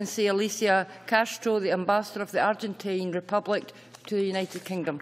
Excellency Alicia Castro, the Ambassador of the Argentine Republic to the United Kingdom.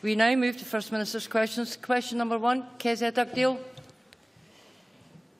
We now move to First Minister's questions. Question number one, Kezia Dugdale.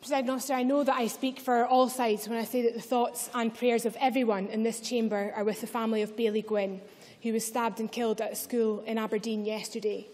Presiding Officer, I know that I speak for all sides when I say that the thoughts and prayers of everyone in this chamber are with the family of Bailey Gwynn, who was stabbed and killed at a school in Aberdeen yesterday.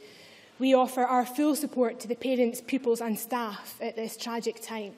We offer our full support to the parents, pupils and staff at this tragic time.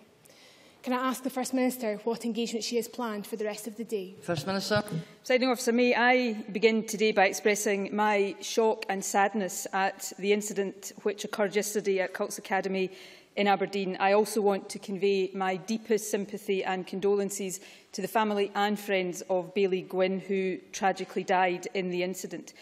Can I ask the First Minister what engagement she has planned for the rest of the day? First Minister. Presiding Officer, may I begin today by expressing my shock and sadness at the incident which occurred yesterday at Cults Academy in Aberdeen. I also want to convey my deepest sympathy and condolences to the family and friends of Bailey Gwynn, who tragically died in the incident.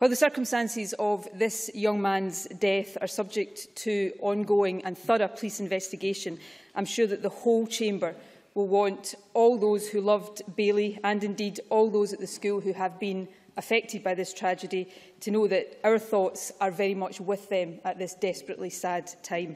While the circumstances of this young man's death are subject to ongoing and thorough police investigation, I'm sure that the whole chamber will want all those who loved Bailey and indeed all those at the school who have been affected by this tragedy to know that our thoughts are very much with them at this desperately sad time.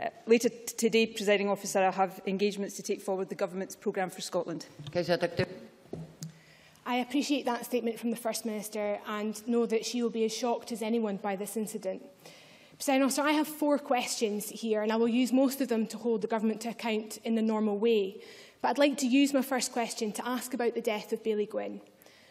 Uh, later today, presiding officer, I have engagements to take forward the government's programme for Scotland. I appreciate that statement from the First Minister and know that she will be as shocked as anyone by this incident. Presiding Officer, I have four questions here and I will use most of them to hold the Government to account in the normal way. But I'd like to use my first question to ask about the death of Bailey Gwynn.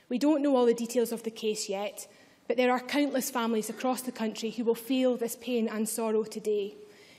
We don't know all the details of the case yet, but there are countless families across the country who will feel this pain and sorrow today.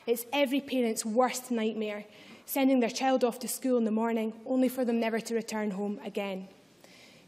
It's every parent's worst nightmare, sending their child off to school in the morning only for them never to return home again.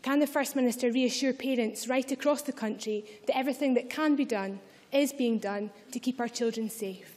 Can the First Minister reassure parents right across the country that everything that can be done is being done to keep our children safe?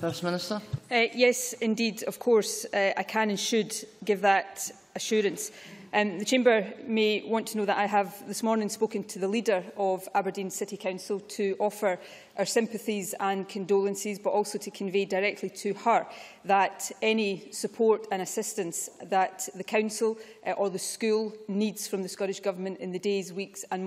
First Minister. Uh, yes, indeed, of course, uh, I can and should give that assurance. Um, the Chamber may want to know that I have this morning spoken to the leader of Aberdeen City Council to offer our sympathies and condolences, but also to convey directly to her that any support and assistance that the Council uh, or the school needs from the Scottish Government in the days, weeks and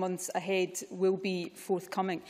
months ahead will be forthcoming.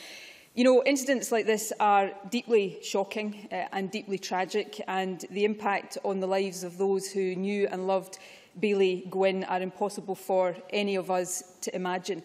You know, incidents like this are deeply shocking uh, and deeply tragic, and the impact on the lives of those who knew and loved Bailey Gwynn are impossible for any of us to imagine.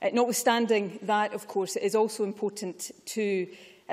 Uh, notwithstanding that, of course, it is also important to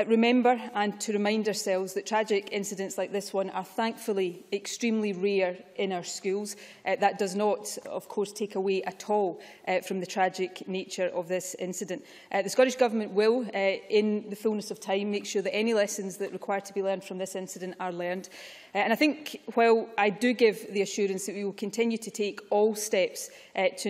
remember and to remind ourselves that tragic incidents like this one are thankfully extremely rare in our schools. Uh, that does not, of course, take away at all uh, from the tragic nature of this incident. Uh, the Scottish Government will, uh, in the fullness of time, make sure that any lessons that require to be learned from this incident are learned. Uh, and I think while I do give the assurance that we will continue to take all steps uh, to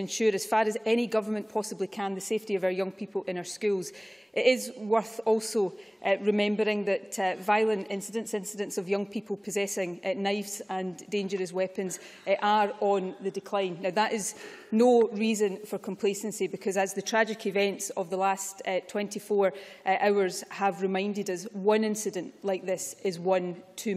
ensure as far as any government possibly can the safety of our young people in our schools, It is worth also uh, remembering that uh, violent incidents, incidents of young people possessing uh, knives and dangerous weapons uh, are on the decline. Now, that is no reason for complacency because as the tragic events of the last uh, 24 uh, hours have reminded us, one incident like this is one too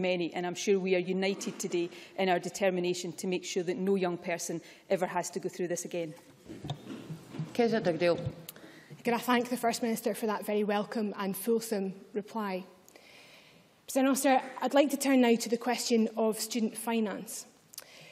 many. And I'm sure we are united today in our determination to make sure that no young person ever has to go through this again. Kezia Dugdale. Can I thank the First Minister for that very welcome and fulsome reply? Presiding Officer, I'd like to turn now to the question of student finance.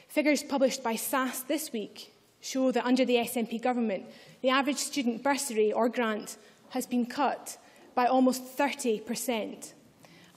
Figures published by SAAS this week show that under the SNP government, the average student bursary or grant has been cut by almost 30%.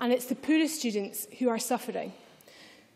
And it's the poorest students who are suffering.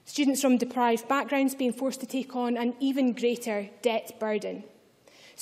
Students from deprived backgrounds being forced to take on an even greater debt burden.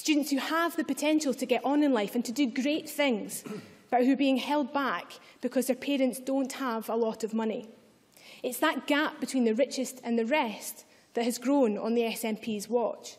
Students who have the potential to get on in life and to do great things, but who are being held back because their parents don't have a lot of money. It's that gap between the richest and the rest that has grown on the SNP's watch.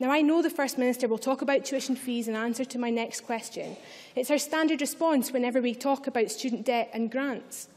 Now, I know the First Minister will talk about tuition fees in answer to my next question. It's her standard response whenever we talk about student debt and grants.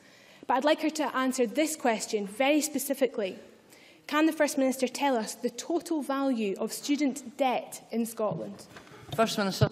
But I'd like her to answer this question very specifically. Can the First Minister tell us the total value of student debt in Scotland? First Minister.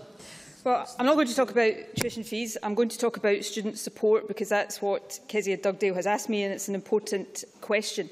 Well, I'm not going to talk about tuition fees. I'm going to talk about student support because that's what Kezia Dugdale has asked me and it's an important question.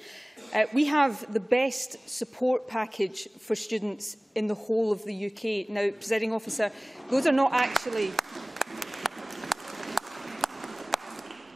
Uh, we have the best support package for students in the whole of the UK. Now, presiding officer, those are not actually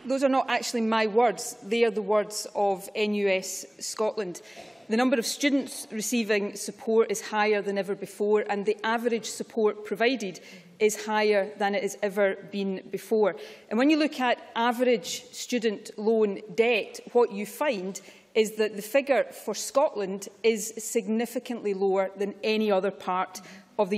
those are not actually my words. They are the words of NUS Scotland. The number of students receiving support is higher than ever before and the average support provided is higher than it has ever been before. And when you look at average student loan debt, what you find is that the figure for Scotland is significantly lower than any other part of the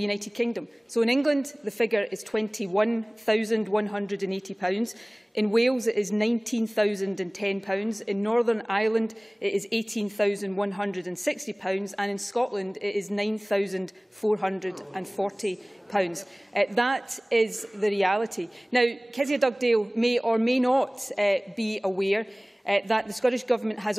United Kingdom. So in England, the figure is £21,180. In Wales, it is £19,010. In Northern Ireland, it is £18,160. And in Scotland, it is £9,440. Uh, that is the reality. Now, Kezia Dugdale may or may not uh, be aware uh, that the Scottish Government has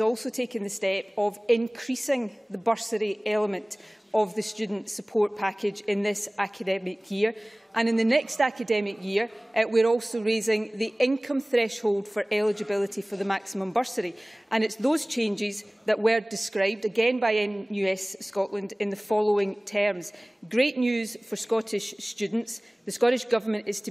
also taken the step of increasing the bursary element of the student support package in this academic year. And in the next academic year, uh, we're also raising the income threshold for eligibility for the maximum bursary. And it's those changes that were described, again by NUS Scotland, in the following terms. Great news for Scottish students. The Scottish Government is to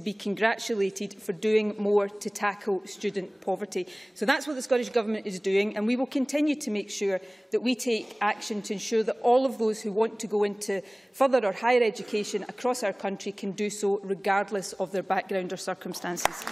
be congratulated for doing more to tackle student poverty. So that's what the Scottish Government is doing, and we will continue to make sure that we take action to ensure that all of those who want to go into further or higher education across our country can do so regardless of their background or circumstances.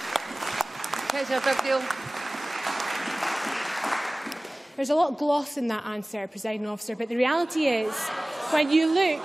There's a lot of gloss in that answer, presiding officer, but the reality is, when you look,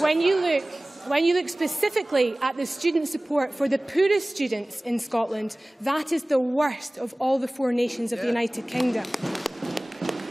when you look, when you look specifically at the student support for the poorest students in Scotland, that is the worst of all the four nations of yeah. the United Kingdom.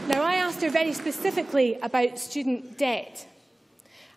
Now, I asked her very specifically about student debt.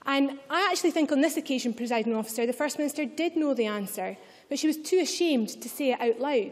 And I actually think on this occasion, presiding officer, the First Minister did know the answer, but she was too ashamed to say it out loud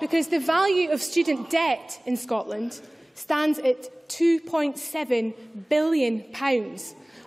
because the value of student debt in Scotland stands at £2.7 billion.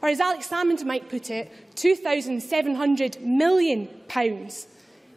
Or as Alex Salmond might put it, £2,700 million. Pounds.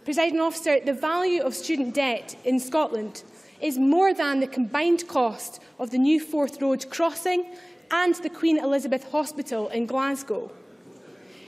Presiding officer, the value of student debt in Scotland is more than the combined cost of the new Forth Road crossing and the Queen Elizabeth Hospital in Glasgow.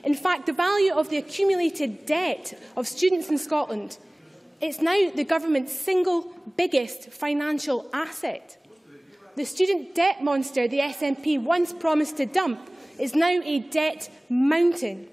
In fact, the value of the accumulated debt of students in Scotland it's now the government's single biggest financial asset. The student debt monster the SNP once promised to dump is now a debt mountain.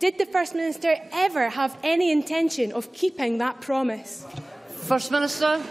Did the First Minister ever have any intention of keeping that promise? First Minister.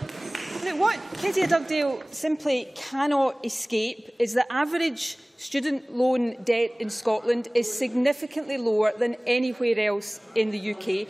Now, what Kezia Dugdale simply cannot escape is that average student loan debt in Scotland is significantly lower than anywhere else in the UK.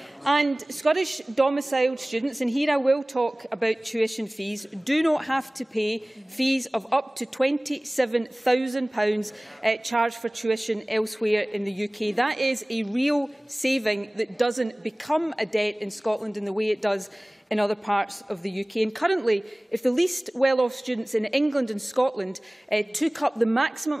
And Scottish domiciled students, and here I will talk about tuition fees, do not have to pay fees of up to £27,000 uh, charged for tuition elsewhere in the UK. That is a real saving that doesn't become a debt in Scotland in the way it does in other parts of the UK. And currently, if the least well-off students in England and Scotland uh, took up the maximum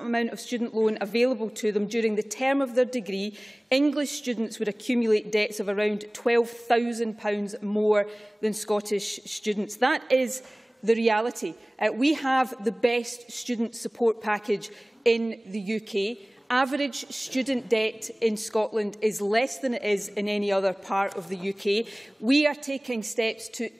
amount of student loan available to them during the term of their degree, English students would accumulate debts of around £12,000 more than Scottish students. That is the reality. Uh, we have the best student support package in the UK average student debt in Scotland is less than it is in any other part of the UK. We are taking steps to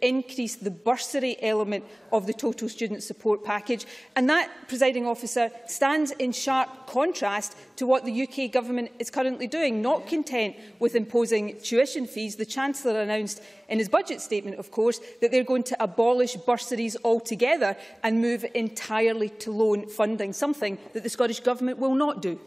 increase the bursary element of the total student support package. And that, presiding officer, stands in sharp contrast to what the UK government is currently doing. Not content with imposing tuition fees, the Chancellor announced in his budget statement, of course, that they're going to abolish bursaries altogether and move entirely to loan funding, something that the Scottish Government will not do.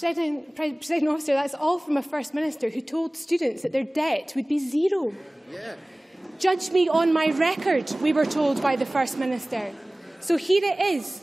President, Presiding Officer, that's all from a First Minister who told students that their debt would be zero. Yeah. Judge me on my record, we were told by the First Minister. So here it is.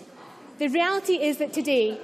The reality is that today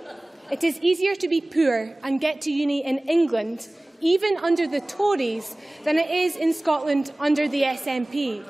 it is easier to be poor and get to uni in England, even under the Tories, than it is in Scotland under the SNP.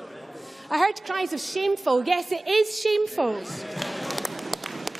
I heard cries of shameful. Yes, it is shameful.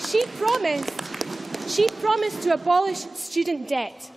She promised, she promised to abolish student debt.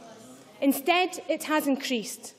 Instead, it has increased.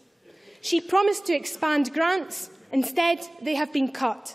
She promised to expand grants. Instead, they have been cut.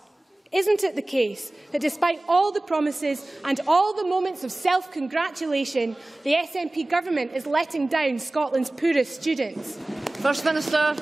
Isn't it the case that despite all the promises and all the moments of self-congratulation, the SNP government is letting down Scotland's poorest students? First Minister.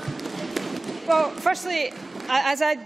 Well, firstly, as I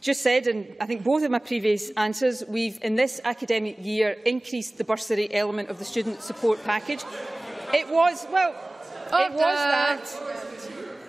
just said, and I think both of my previous answers, we've in this academic year increased the bursary element of the student support package. It was, well, Order. it was that,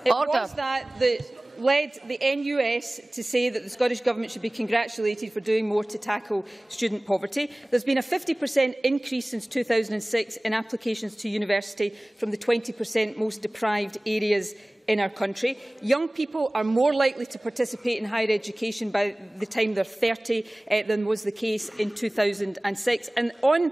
it Order. was that the led the NUS to say that the Scottish Government should be congratulated for doing more to tackle student poverty. There's been a 50% increase since 2006 in applications to university from the 20% most deprived areas in our country. Young people are more likely to participate in higher education by the time they're 30 uh, than was the case in 2006. And on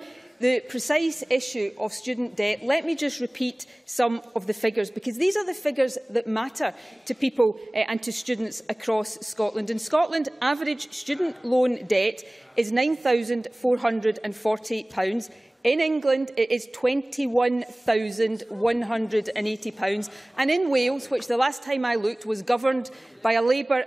the precise issue of student debt, let me just repeat some of the figures, because these are the figures that matter to people uh, and to students across Scotland. In Scotland, average student loan debt is £9,440. In England, it is £21,180. And in Wales, which the last time I looked was governed by a Labour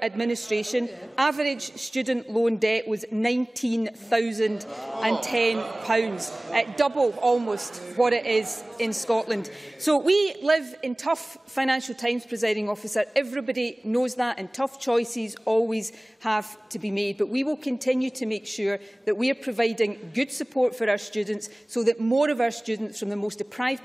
administration, average student loan debt was £19,010, uh, double almost what it is in Scotland. So we live in tough financial times, presiding officer. Everybody knows that, and tough choices always have to be made. But we will continue to make sure that we are providing good support for our students so that more of our students from the most deprived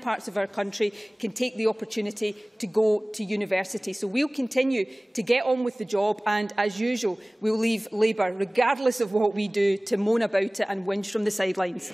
parts of our country can take the opportunity to go to university. So we'll continue to get on with the job and, as usual, we'll leave Labour, regardless of what we do, to moan about it and whinge from the sidelines.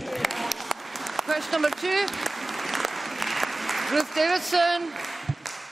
Question number two. Ruth Davidson.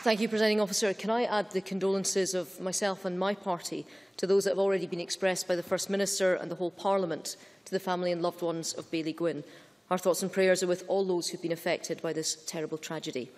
Thank you, Presiding Officer. Can I add the condolences of myself and my party to those that have already been expressed by the First Minister and the whole Parliament to the family and loved ones of Bailey Gwynn. Our thoughts and prayers are with all those who have been affected by this terrible tragedy.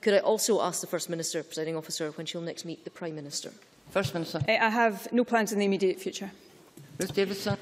Could I also ask the First Minister, Presiding Officer, when she'll next meet the Prime Minister? First Minister. Uh, I have no plans in the immediate future. Ms Davidson.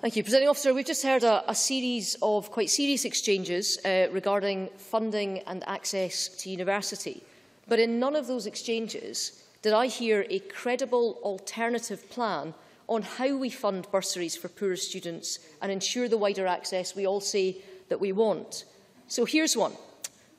Thank you. Presiding Officer, we've just heard a, a series of quite serious exchanges uh, regarding funding and access to university. But in none of those exchanges did I hear a credible alternative plan on how we fund bursaries for poorer students and ensure the wider access we all say that we want. So here's one.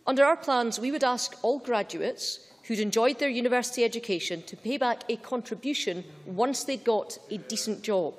Under our plans, we would ask all graduates who'd enjoyed their university education to pay back a contribution once they'd got a decent job.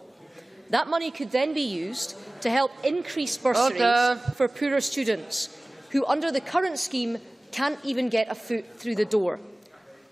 That money could then be used to help increase bursaries Order. for poorer students who, under the current scheme, can't even get a foot through the door.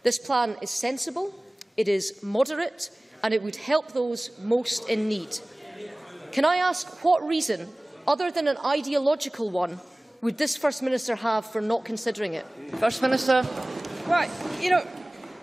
This plan is sensible, it is moderate, and it would help those most in need. Can I ask what reason, other than an ideological one, would this First Minister have for not considering it? First Minister. Right, you know,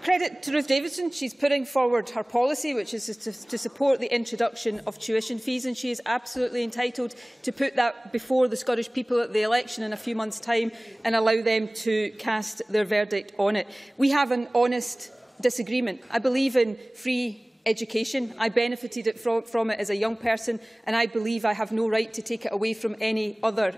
credit to Ruth Davidson. She's putting forward her policy, which is to, to, support the introduction of tuition fees, and she is absolutely entitled to put that before the Scottish people at the election in a few months' time and allow them to cast their verdict on it. We have an honest disagreement. I believe in free education. I benefited from it as a young person and I believe I have no right to take it away from any other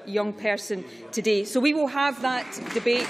young person today. So we will have that debate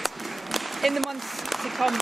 in the months to come.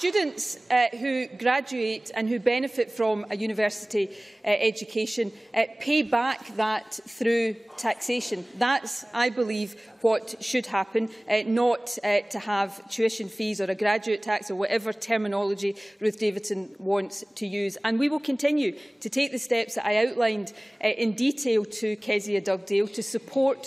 Students uh, who graduate and who benefit from a university uh, education uh, pay back that through taxation. That's, I believe, what should happen, uh, not uh, to have tuition fees or a graduate tax or whatever terminology Ruth Davidson wants to use. And we will continue to take the steps that I outlined uh, in detail to Kezia Dugdale to support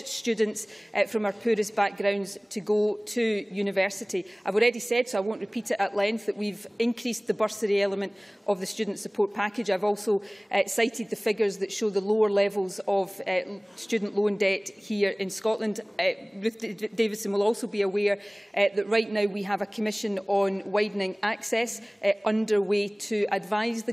students uh, from our poorest backgrounds to go to university. I've already said, so I won't repeat it at length, that we've increased the bursary element of the student support package. I've also uh, cited the figures that show the lower levels of uh, student loan debt here in Scotland. Uh, Ruth Davidson will also be aware uh, that right now we have a commission on widening access uh, underway to advise the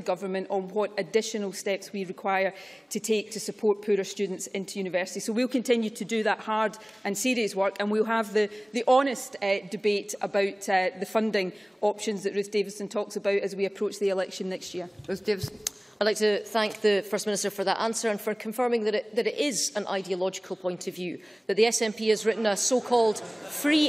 government on what additional steps we require to take to support poorer students into university. So we'll continue to do that hard and serious work and we'll have the, the honest uh, debate about uh, the funding options that Ruth Davidson talks about as we approach the election next year. Ruth Davidson. I'd like to thank the First Minister for that answer and for confirming that it, that it is an ideological point of view, that the SNP has written a so-called free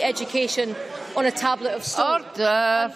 education on a tablet of stone. Order. And,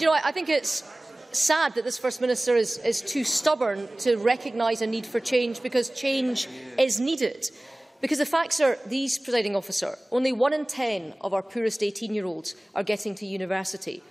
you know, I, I think it's sad that this First Minister is, is too stubborn to recognise a need for change because change is needed. Because the facts are these, presiding officer, only one in ten of our poorest 18-year-olds are getting to university.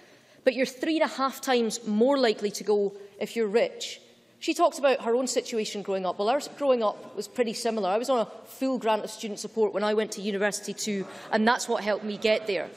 But you're three and a half times more likely to go if you're rich. She talked about her own situation growing up. Well, ours growing up was pretty similar. I was on a full grant of student support when I went to university too, and that's what helped me get there.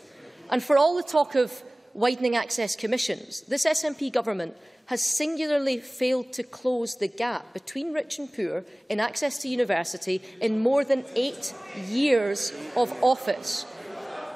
And for all the talk of widening access commissions, this SNP government has singularly failed to close the gap between rich and poor in access to university in more than eight years of office.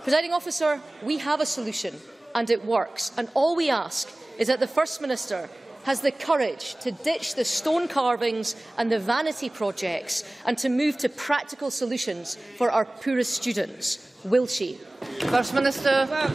Presiding officer, we have a solution and it works. And all we ask is that the First Minister has the courage to ditch the stone carvings and the vanity projects and to move to practical solutions for our poorest students. Will she? First Minister. Well,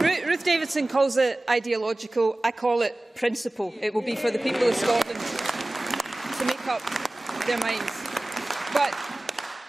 Ruth Davidson calls it ideological. I call it principle. It will be for the people of Scotland to make up their minds. But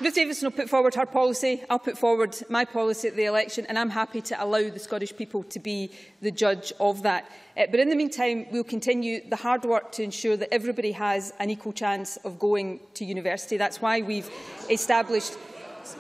Ruth Davidson will put forward her policy, I'll put forward my policy at the election, and I'm happy to allow the Scottish people to be the judge of that. Uh, but in the meantime, we'll continue the hard work to ensure that everybody has an equal chance of going to university. That's why we've established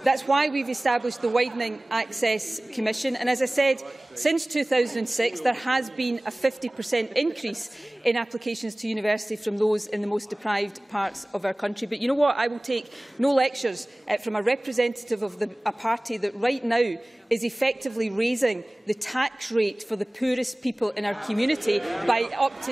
That's why we've established the Widening Access Commission. And as I said, since 2006, there has been a 50% increase in applications to university from those in the most deprived parts of our country. But you know what? I will take no lectures uh, from a representative of the, a party that right now is effectively raising the tax rate for the poorest people in our community by up to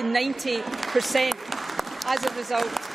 90% as a result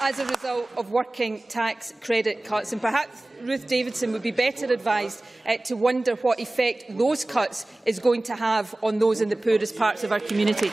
as a result of working tax credit cuts. And perhaps Ruth Davidson would be better advised uh, to wonder what effect those cuts is going to have on those in the poorest parts of our community.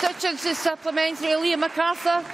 Such as the supplementary, Liam McArthur.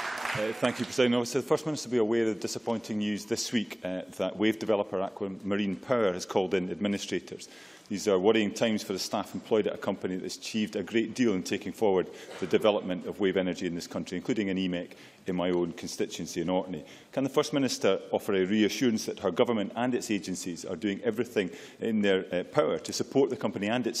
Uh, thank you, President Officer. The First Minister will be aware of the disappointing news this week uh, that wave developer Aquamarine Power has called in administrators. These are worrying times for the staff employed at a company that has achieved a great deal in taking forward the development of wave energy in this country, including an EMEC in my own constituency in Orkney. Can the First Minister offer a reassurance that her government and its agencies are doing everything in their uh, power to support the company and its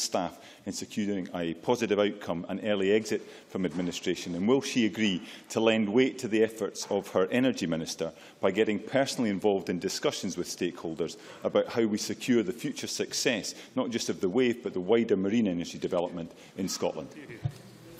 staff in securing a positive outcome and early exit from administration? And will she agree to lend weight to the efforts of her Energy Minister by getting personally involved in discussions with stakeholders about how we secure the future success, not just of the wave, but the wider marine energy development in Scotland?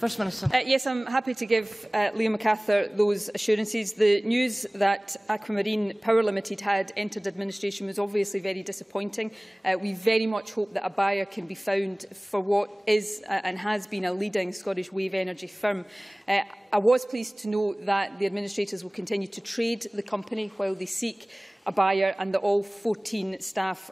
First Minister. Uh, yes, I'm happy to give uh, Leo MacArthur those assurances. The news that Aquamarine Power Limited had entered administration was obviously very disappointing. Uh, we very much hope that a buyer can be found for what is uh, and has been a leading Scottish wave energy firm. Uh, I was pleased to know that the administrators will continue to trade the company while they seek a buyer and that all 14 staff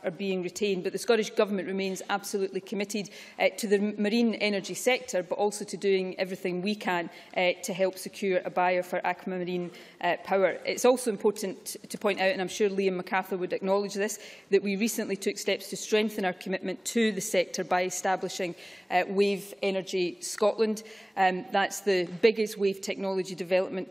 are being retained. But the Scottish Government remains absolutely committed uh, to the marine energy sector, but also to doing everything we can uh, to help secure a buyer for Aquamarine uh, Power. It's also important to point out, and I'm sure Liam McArthur would acknowledge this, that we recently took steps to strengthen our commitment to the sector by establishing uh, Wave Energy Scotland. Um, that's the biggest wave technology development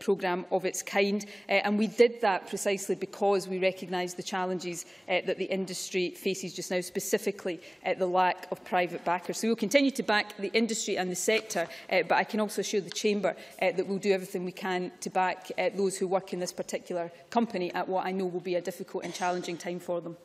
programme of its kind. Uh, and we did that precisely because we recognise the challenges uh, that the industry faces just now, specifically uh, the lack of private backers. So we will continue to back the industry and the sector, uh, but I can also assure the Chamber uh, that we'll do everything we can to back uh, those who work in this particular company at what I know will be a difficult and challenging time for them.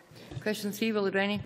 Question three, Will Rennie.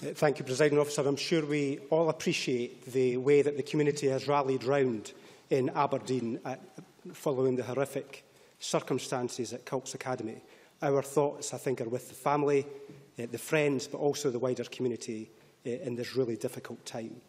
Uh, thank you, President Officer. I'm sure we all appreciate the way that the community has rallied round in Aberdeen at, following the horrific circumstances at Cults Academy. Our thoughts, I think, are with the family, uh, the friends, but also the wider community uh, in this really difficult time.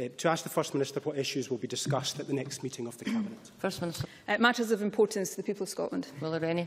Uh, to ask the First Minister what issues will be discussed at the next meeting of the Cabinet. First Minister. Uh, matters of importance to the people of Scotland. Will there any?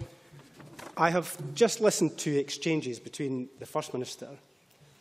I have just listened to exchanges between the First Minister,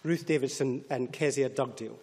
Ruth Davidson and Kezia Dugdale.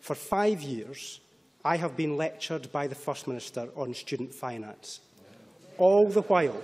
For five years, I have been lectured by the First Minister on student finance. All the while,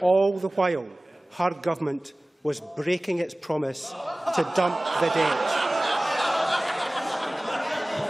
all the while, her government was breaking its promise to dump the debt.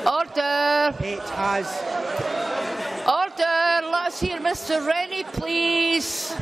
Order! It has... Order! Let's hear Mr Rennie, please.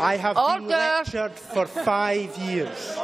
I have Order. been lectured for five years.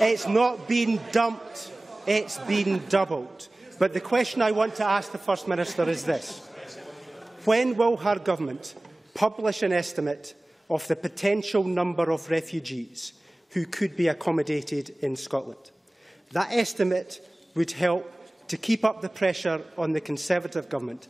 It's not been dumped, it's been doubled. But the question I want to ask the First Minister is this. When will her government publish an estimate of the potential number of refugees who could be accommodated in Scotland. That estimate would help to keep up the pressure on the Conservative Government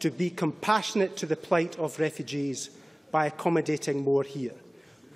to be compassionate to the plight of refugees by accommodating more here.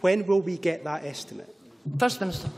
When will we get that estimate? First Minister.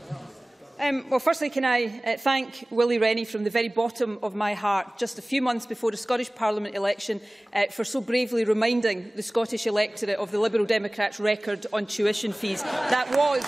Um, well, firstly, can I uh, thank Willie Rennie from the very bottom of my heart, just a few months before the Scottish Parliament election, uh, for so bravely reminding the Scottish electorate of the Liberal Democrats' record on tuition fees. That was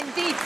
indeed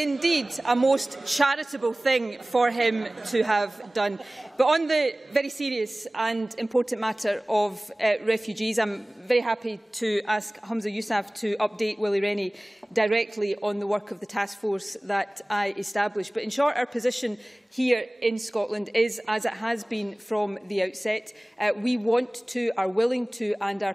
indeed a most charitable thing for him to have done. But on the very serious and important matter of uh, refugees, I'm very happy to ask Humza Yousaf to update Willie Rennie directly on the work of the task force that I established. But in short, our position here in Scotland is, as it has been from the outset, uh, we want to, are willing to and are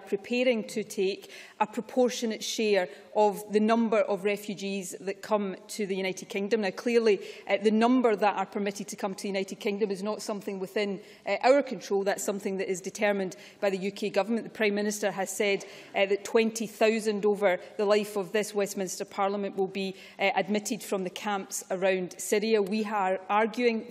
preparing to take a proportionate share of the number of refugees that come to the United Kingdom. Now, clearly, uh, the number that are permitted to come to the United Kingdom is not something within uh, our control. That's something that is determined by the UK Government. The Prime Minister has said uh, that 20,000 over the life of this Westminster Parliament will be uh, admitted from the camps around Syria. We are arguing arguing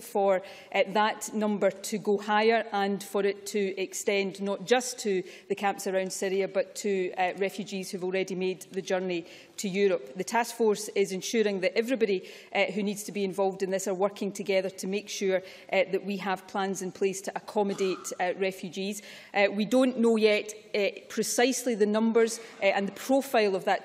for uh, that number to go higher and for it to extend not just to the camps around Syria but to uh, refugees who have already made the journey to Europe. The task force is ensuring that everybody uh, who needs to be involved in this are working together to make sure uh, that we have plans in place to accommodate uh, refugees. Uh, we don't know yet uh, precisely the numbers uh, and the profile of that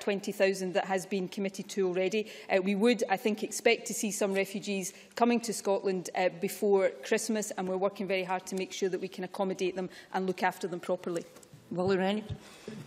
20,000 that has been committed to already. Uh, we would, I think, expect to see some refugees coming to Scotland uh, before Christmas and we're working very hard to make sure that we can accommodate them and look after them properly. Willie Rennie.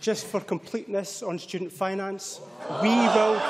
Just for completeness on student finance, we will...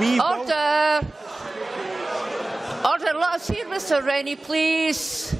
We Order! Will, Order, let us hear Mr Rennie, please.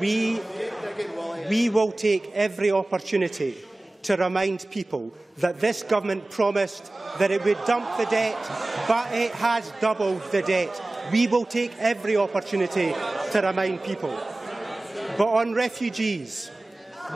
We, we will take every opportunity to remind people that this government promised that it would dump the debt, but it has doubled the debt. We will take every opportunity to remind people. But on refugees,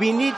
we need...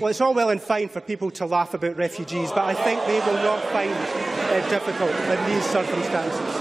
Well, it's all well and fine for people to laugh about refugees, but I think they will not find it uh, difficult in these circumstances.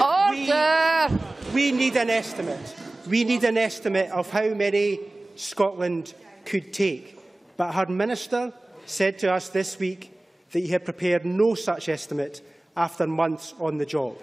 Order! We, we need an estimate. We need an estimate of how many Scotland could take. But her minister said to us this week that he had prepared no such estimate after months on the job.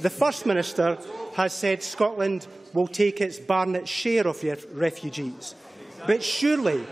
The First Minister has said Scotland will take its Barnett share of your refugees. But surely,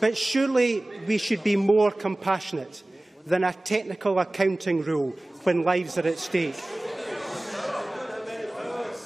but surely we should be more compassionate than a technical accounting rule when lives are at stake.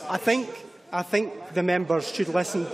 I think, I think the members should listen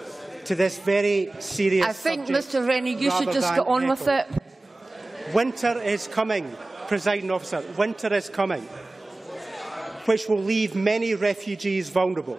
to this very serious I think, Mr Rennie, you should just get on with it. Winter is coming, presiding officer. Winter is coming, which will leave many refugees vulnerable.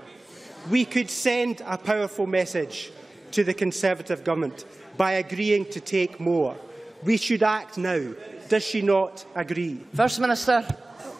We could send a powerful message to the Conservative Government by agreeing to take more. We should act now. Does she not agree? First Minister.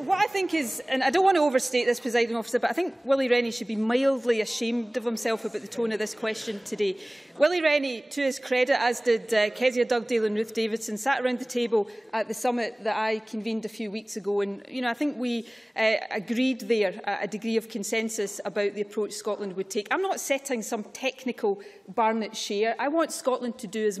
What I think is, and I don't want to overstate this, presiding officer, but I think Willie Rennie should be mildly ashamed of himself about the tone of this question today. Willie Rennie, to his credit, as did uh, Kezia Dugdale and Ruth Davidson, sat around the table at the summit that I convened a few weeks ago. And, you know, I think we uh, agreed there a degree of consensus about the approach Scotland would take. I'm not setting some technical Barnett share. I want Scotland to do as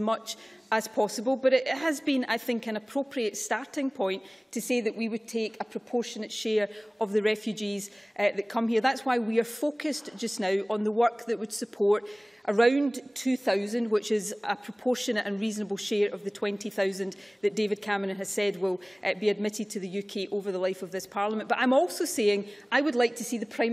much as possible. But it has been, I think, an appropriate starting point to say that we would take a proportionate share of the refugees uh, that come here. That's why we are focused just now on the work that would support around 2,000, which is a proportionate and reasonable share of the 20,000 that David Cameron has said will uh, be admitted to the UK over the life of this Parliament. But I'm also saying I would like to see the Prime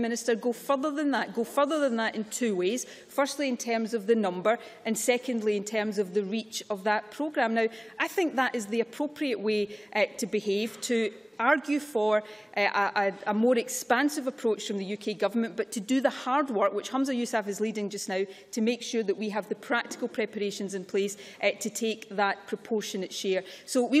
Minister go further than that, go further than that in two ways. Firstly, in terms of the number, and secondly, in terms of the reach of that programme. Now, I think that is the appropriate way uh, to behave, to argue for a, a more expansive approach from the UK Government, but to do the hard work, which Humza Yousaf is leading just now, to make sure that we have the practical preparations in place uh, to take that proportionate share. So we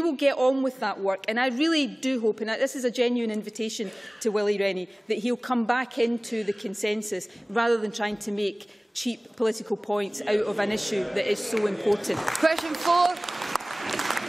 will get on with that work. And I really do hope, and this is a genuine invitation to Willie Rennie, that he'll come back into the consensus rather than trying to make cheap political points out of an issue that is so important. Question four,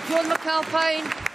Joan McAlpine.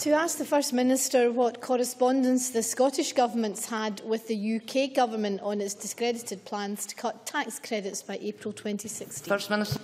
To ask the First Minister what correspondence the Scottish Government's had with the UK Government on its discredited plans to cut tax credits by April 2016. First Minister.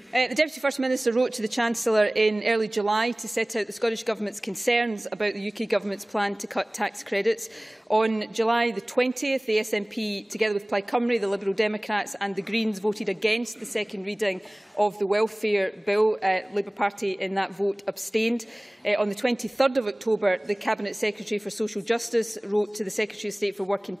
Uh, the Deputy First Minister wrote to the Chancellor in early July to set out the Scottish Government's concerns about the UK Government's plan to cut tax credits. On July the 20th, the SNP, together with Plaid Cymru, the Liberal Democrats and the Greens, voted against the second reading of the Welfare Bill. Uh, Labour Party in that vote abstained. Uh, on the 23rd of October, the Cabinet Secretary for Social Justice wrote to the Secretary of State for Work and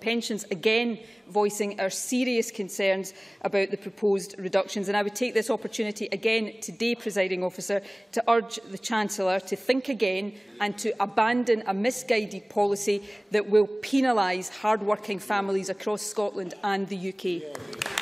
Pensions, again voicing our serious concerns about the proposed reductions. And I would take this opportunity again today, presiding officer, to urge the Chancellor to think again and to abandon a misguided policy that will penalise hard-working families across Scotland and the UK. Yeah.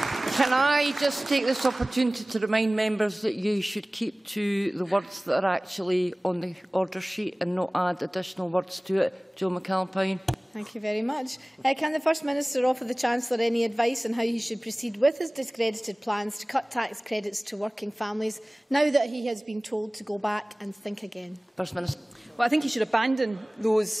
Can I just take this opportunity to remind members that you should keep to the words that are actually on the order sheet and not add additional words to it? Joe McAlpine. Thank you very much. Uh, can the First Minister offer the Chancellor any advice on how he should proceed with his discredited plans to cut tax credits to working families now that he has been told to go back and think again? First Minister. Well, I think he should abandon those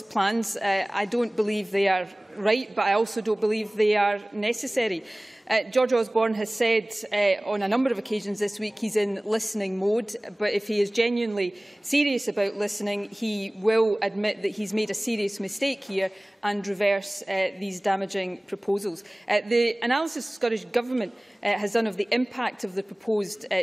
plans. Uh, I don't believe they are right, but I also don't believe they are necessary. Uh, George Osborne has said uh, on a number of occasions this week he's in listening mode, but if he is genuinely serious about listening, he will admit that he's made a serious mistake here and reverse uh, these damaging proposals. Uh, the analysis the Scottish Government uh, has done of the impact of the proposed uh,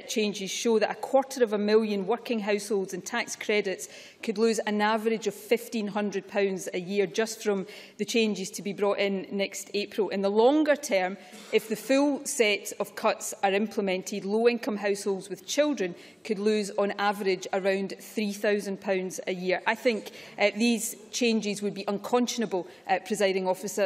changes show that a quarter of a million working households and tax credits could lose an average of £1,500 a year just from the changes to be brought in next April. In the longer term, if the full set of cuts are implemented, low-income households with children could lose on average around £3,000 a year. I think uh, these changes would be unconscionable, uh, presiding officer,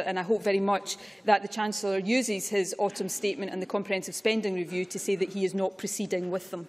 and I hope very much that the Chancellor uses his autumn statement and the comprehensive spending review to say that he is not proceeding with them.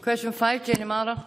Question 5, Jenny Mara.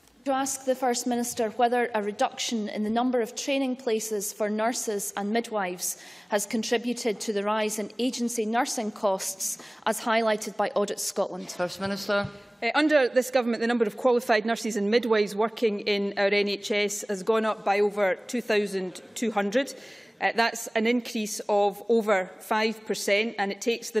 To ask the First Minister whether a reduction in the number of training places for nurses and midwives has contributed to the rise in agency nursing costs, as highlighted by Audit Scotland. First Minister. Uh, under this government, the number of qualified nurses and midwives working in our NHS has gone up by over 2,200. Uh, that's an increase of over 5% and it takes the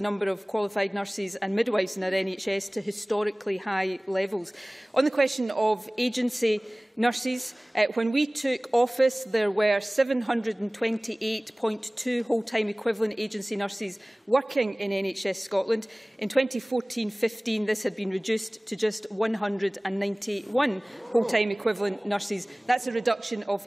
number of qualified nurses and midwives in our NHS to historically high levels. On the question of agency, nurses. Uh, when we took office, there were 728.2 whole-time equivalent agency nurses working in NHS Scotland. In 2014-15, this had been reduced to just 191 whole-time equivalent nurses. That's a reduction of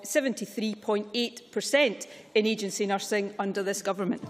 73.8% in agency nursing under this government.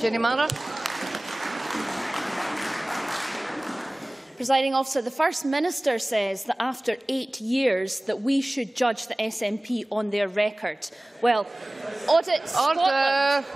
Jenny Mara. Presiding officer, the First Minister says that after eight years that we should judge the SNP on their record. Well, Audit Scotland...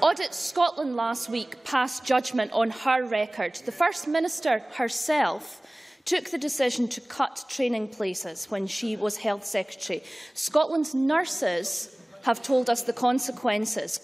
Audit Scotland last week passed judgment on her record. The First Minister herself took the decision to cut training places when she was Health Secretary. Scotland's nurses have told us the consequences,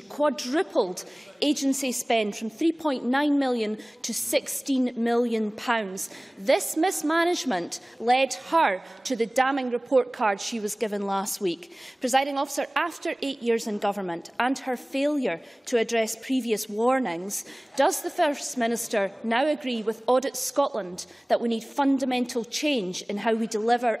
quadrupled agency spend from £3.9 million to 16 million pounds. This mismanagement led her to the damning report card she was given last week. Presiding officer, after eight years in government and her failure to address previous warnings, does the First Minister now agree with Audit Scotland that we need fundamental change in how we deliver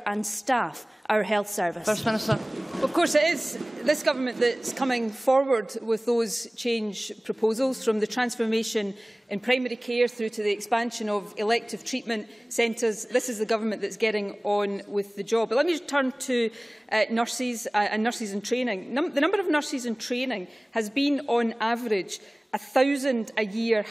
and staff our health service? First Minister. Of course, it is this government that's coming forward with those change proposals from the transformation in primary care through to the expansion of elective treatment centres. This is the government that's getting on with the job. But let me turn to uh, nurses uh, and nurses in training. Num the number of nurses in training has been on average 1,000 a year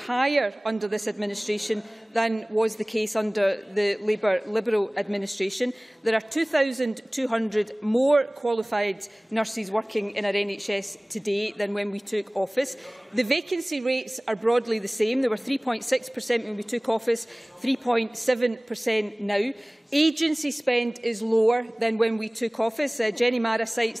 higher under this administration than was the case under the Labour Liberal administration. There are 2,200 more qualified nurses working in our NHS today than when we took office. The vacancy rates are broadly the same. They were 3.6% when we took office, 3.7% now. Agency spend is lower than when we took office. Uh, Jenny Marra cites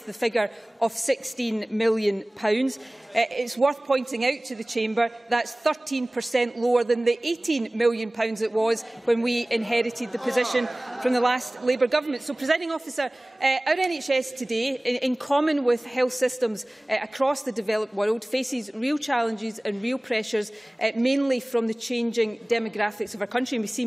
the figure of £16 million. Pounds. Uh, it's worth pointing out to the Chamber that's 13% lower than the £18 million it was when we inherited the position from the last Labour government. So, Presiding Officer, uh, our NHS today, in, in common with health systems uh, across the developed world, faces real challenges and real pressures, uh, mainly from the changing demographics of our country. And we see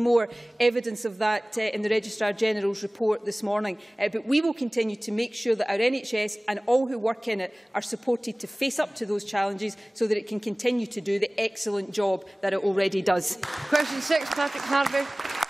more evidence of that uh, in the Registrar General's report this morning. Uh, but we will continue to make sure that our NHS and all who work in it are supported to face up to those challenges so that it can continue to do the excellent job that it already does. Question six, Patrick Harvie.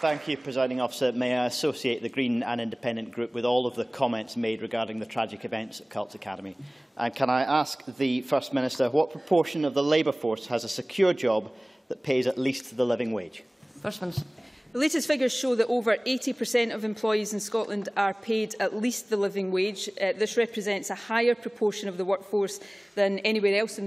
Thank you, Presiding Officer. May I associate the Green and Independent Group with all of the comments made regarding the tragic events at Cults Academy? And can I ask the First Minister what proportion of the labour force has a secure job that pays at least the living wage? First Minister. The latest figures show that over 80% of employees in Scotland are paid at least the living wage. Uh, this represents a higher proportion of the workforce than anywhere else in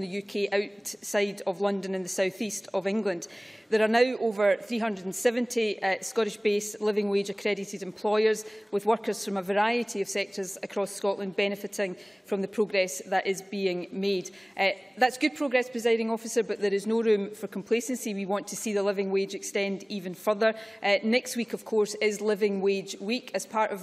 the UK outside of London and the south east of England. There are now over 370 uh, Scottish-based living wage accredited employers, with workers from a variety of sectors across Scotland benefiting from the progress that is being made. Uh, that's good progress, presiding officer, but there is no room for complacency. We want to see the living wage extend even further. Uh, next week, of course, is Living Wage Week. As part of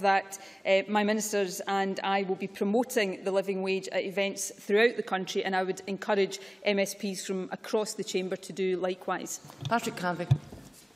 that, uh, my ministers and I will be promoting the living wage at events throughout the country, and I would encourage MSPs from across the chamber to do likewise. Patrick Harvie.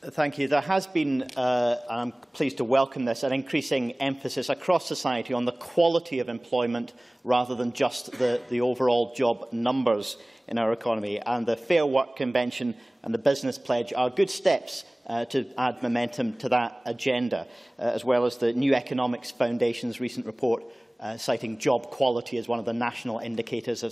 Thank you. There has been, uh, and I'm pleased to welcome this, an increasing emphasis across society on the quality of employment rather than just the, the overall job numbers in our economy. And the Fair Work Convention and the Business Pledge are good steps uh, to add momentum to that agenda, uh, as well as the New Economics Foundation's recent report uh, citing job quality as one of the national indicators of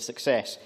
success.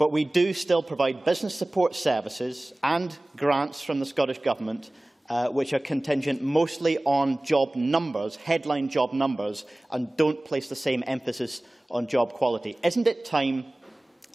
But we do still provide business support services and grants from the Scottish Government uh, which are contingent mostly on job numbers, headline job numbers, and don't place the same emphasis on job quality. Isn't it time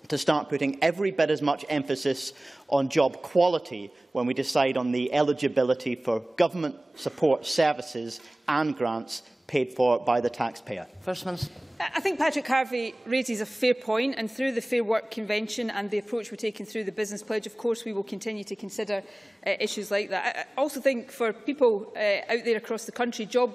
to start putting every bit as much emphasis on job quality when we decide on the eligibility for government support services and grants paid for by the taxpayer? First Minister. I think Patrick Harvie raises a fair point, and through the Fair Work Convention and the approach we're taking through the Business Pledge, of course, we will continue to consider uh, issues like that. I also think for people uh, out there across the country, job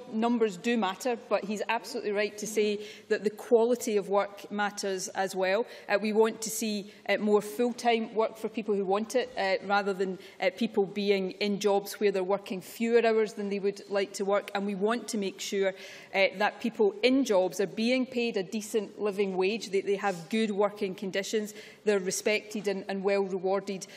numbers do matter, but he's absolutely right to say that the quality of work matters as well. Uh, we want to see uh, more full-time work for people who want it, uh, rather than uh, people being in jobs where they're working fewer hours than they would like to work. And we want to make sure uh, that people in jobs are being paid a decent living wage, they, they have good working conditions, they're respected and, and well rewarded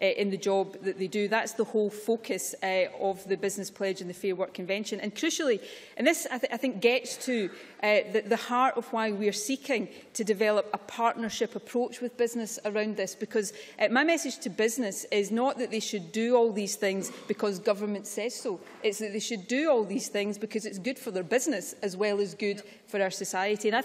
uh, in the job that they do. That's the whole focus uh, of the Business Pledge and the Fair Work Convention. And crucially, and this I, th I think gets to uh, the, the heart of why we are seeking to develop a partnership approach with business around this, because uh, my message to business is not that they should do all these things because government says so. It's that they should do all these things because it's good for their business as well as good for our society. And I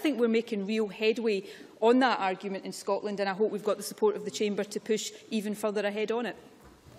think we're making real headway on that argument in Scotland, and I hope we've got the support of the Chamber to push even further ahead on it.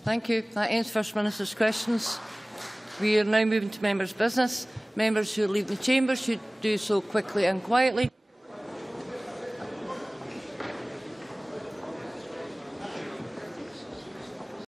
Thank you. That ends First Minister's questions. We are now moving to members' business. Members who leave the chamber should do so quickly and quietly.